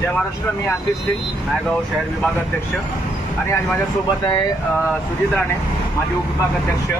जय महाराष्ट्र मी आशिष सिंग नायगाव शहर विभाग अध्यक्ष. आणि आज माझ्यासोबत आहे सुजित राणे माजी उपविभाग अध्यक्ष.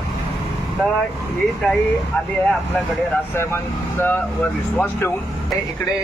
तर ही ताई आली आहे आपल्याकडे राजसाहेबांचा वर विश्वास ठेवून. इकडे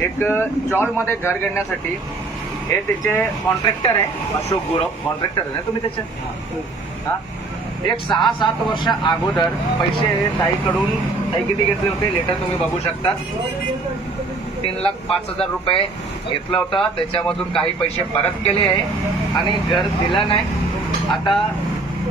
एक चॉलमध्ये घर घेण्यासाठी हे त्याचे कॉन्ट्रॅक्टर आहे अशोक गुरव. कॉन्ट्रॅक्टर आहे ना तुम्ही त्याचे? हा. एक सहा सात वर्ष अगोदर पैसे हे ताईकडून ताई किती घेतले होते लेटर तुम्ही बघू शकता. तीन लाख पाच हजार रुपये घेतलं होतं. त्याच्यामधून काही पैसे परत केले आहे. आणि घर दिलं नाही. आता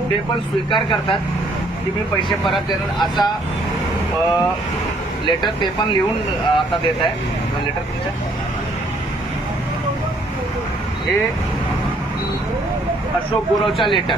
ते पण स्वीकार करतात की मी पैसे परत देणार. असा लेटर ते पण लिहून आता देत आहे. लेटर तुमच्या? हे अशोक गुरवच्या लेटर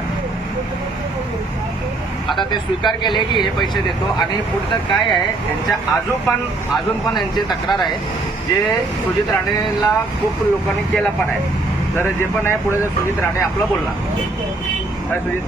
आता ते स्वीकार केले की हे पैसे देतो. आणि पुढचं काय आहे यांच्या अजून पण अजून पण यांची तक्रार आहे. जे सुजित राणेला खूप लोकांनी केला पण आहे. तर जे पण आहे पुढे जर सुजित राणे आपलं बोलणार. काय सुजित?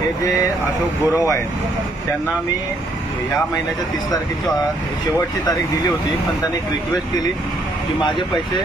हे जे अशोक गौरव आहेत त्यांना मी या महिन्याच्या तीस तारखेची शेवटची तारीख दिली होती पण त्यांनी एक रिक्वेस्ट केली की माझे पैसे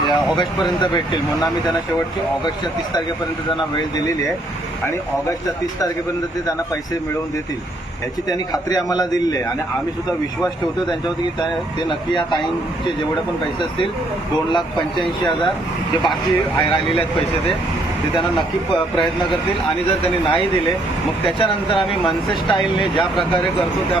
ऑगस्टपर्यंत भेटतील. म्हणून आम्ही त्यांना शेवटची ऑगस्टच्या तीस तारखेपर्यंत त्यांना वेळ दिलेली आहे. आणि ऑगस्टच्या तीस तारखेपर्यंत ते त्यांना पैसे मिळवून देतील. याची त्यांनी खात्री आम्हाला दिलेली आहे. आणि आम्ही सुद्धा विश्वास ठेवतो त्यांच्यावरती की ते नक्की या ताईंचे जेवढे पण पैसे असतील दोन लाख पंच्याऐंशी हजार जे बाकी राहिलेले आहेत पैसे ते ते त्यांना नक्की प- प्रयत्न करतील. आणि जर त्यांनी नाही दिले मग त्याच्यानंतर आम्ही मनसे स्टाईलने ज्या प्रकारे करतो त्या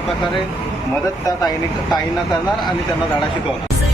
प्रकारे मदत त्या ताईने ताईंना करणार आणि त्यांना धडा शिकवणार.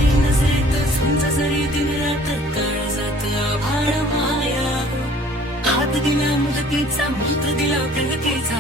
दिला मुदतीचा मंत्र दिला प्रगतीचा.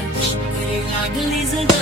लागले जगा